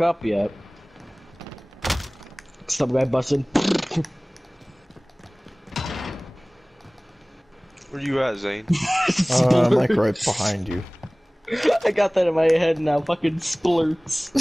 up yet. Some guy busting. Where you at, Zane? Uh, I'm like right behind you. I got that in my head now. Fucking splurts.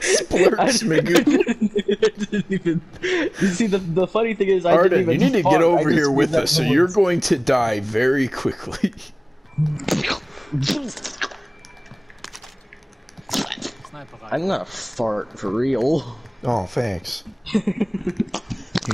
Splurts, Magoo. didn't even. You see, the the funny thing is, I Arden, didn't even. you even. need to get over here with us, so noise. you're going to die very quickly. I'm gonna fart for real. Oh, thanks. you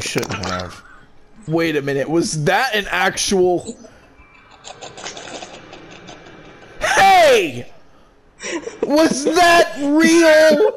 shouldn't have. Wait a minute, was that an actual... Hey! Was that real?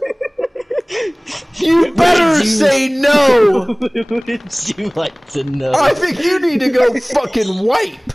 You better you- say no! Would you like to know? I think you need to go fucking wipe!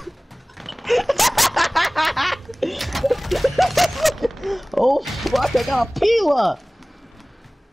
Oh fuck! I got a Pila.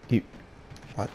You... What?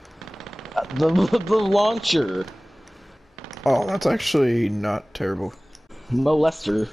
The the launcher. Oh, that's actually not terrible. Molester.